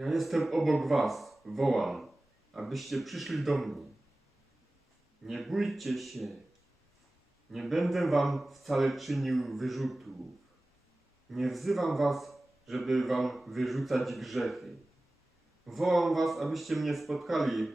Ja jestem obok was, wołam, abyście przyszli do mnie. Nie bójcie się, nie będę wam wcale czynił wyrzutów. Nie wzywam was, żeby wam wyrzucać grzechy. Wołam was, abyście mnie spotkali,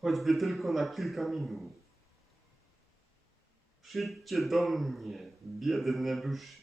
choćby tylko na kilka minut. Przyjdźcie do mnie, biedne dusze,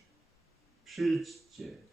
przyjdźcie.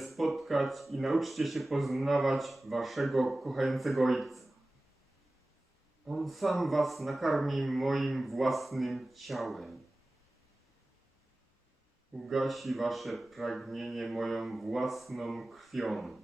Spotkać i nauczcie się poznawać waszego kochającego Ojca. On sam was nakarmi moim własnym ciałem. Ugasi wasze pragnienie moją własną krwią.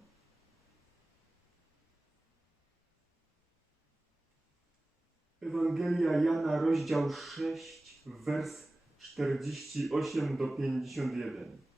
Ewangelia Jana, rozdział 6, wers 48 do 51.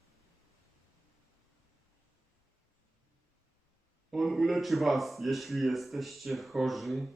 On uleczy was, jeśli jesteście chorzy,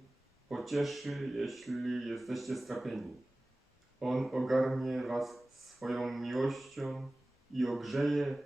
pocieszy, jeśli jesteście strapieni. On ogarnie was swoją miłością i ogrzeje,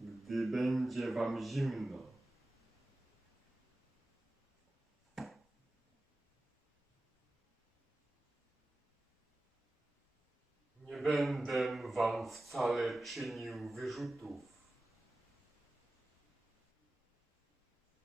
gdy będzie wam zimno. Nie będę wam wcale czynił wyrzutów.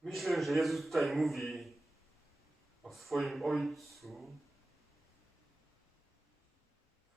Myślę, że Jezus tutaj mówi o swoim Ojcu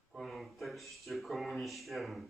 w kontekście Komunii Świętej.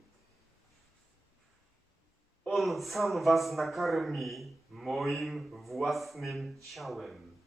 On sam was nakarmi moim własnym ciałem.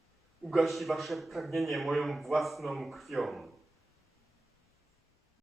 Ugasi wasze pragnienie moją własną krwią.